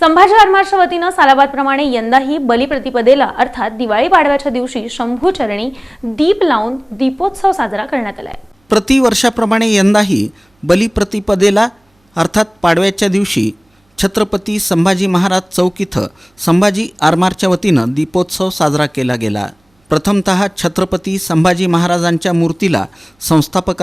संभाजी आरमारच्या वतीनं सालाबादप्रमाणे यंदाही बलिप्रतिपदेला अर्थात दिवाळी पाडव्याच्या दिवशी शंभूचरणी दीप लावून दीपोत्सव साजरा करण्यात आलाय. प्रतिवर्षाप्रमाणे यंदाही बलिप्रतिपदेला अर्थात पाडव्याच्या दिवशी छत्रपती संभाजी महाराज चौक इथं संभाजी आरमारच्या वतीनं दीपोत्सव साजरा केला गेला. प्रथमत छत्रपती संभाजी महाराजांच्या मूर्तीला संस्थापक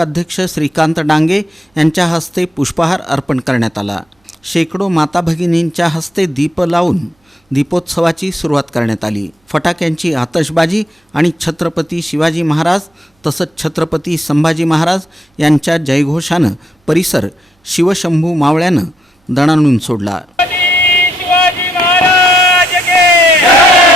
अध्यक्ष श्रीकांत डांगे यांच्या हस्ते पुष्पहार अर्पण करण्यात आला. शेकडो माता भगिनींच्या हस्ते दीप लावून दीपोत्सवाची सुरुवात करण्यात आली. फटाक्यांची आतषबाजी आणि छत्रपती शिवाजी महाराज तसंच छत्रपती संभाजी महाराज यांच्या जयघोषानं परिसर शिवशंभू मावळ्यानं दणाणून सोडला शिवाजी महाराज के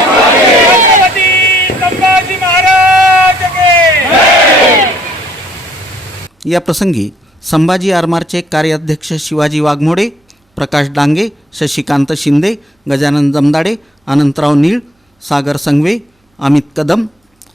छत्रपती संभाजी महाराज के या प्रसंगी संभाजी आरमारचे कार्याध्यक्ष शिवाजी वाघमोडे प्रकाश डांगे शशिकांत शिंदे गजानन जमदाडे अनंतराव नीळ सागर संगवे अमित कदम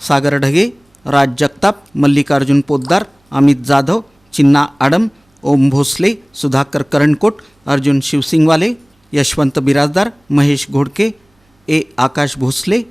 सागर ढगे राज जगताप मल्लिकार्जुन पोद्दार अमित जाधव चिन्ना आडम ओम भोसले सुधाकर करणकोट अर्जुन शिवसिंगवाले यशवंत बिराजदार महेश घोडके ए आकाश भोसले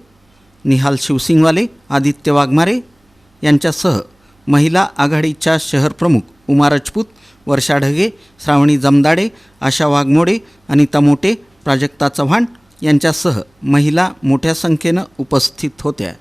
निहाल शिवसिंगवाले आदित्य वाघमारे यांच्यासह महिला आघाडीच्या शहरप्रमुख उमा राजपूत वर्षा ढगे श्रावणी जमदाडे आशा वाघमोडे अनिता मोटे प्राजक्ता चव्हाण यांच्यासह महिला मोठ्या संख्येनं उपस्थित होत्या.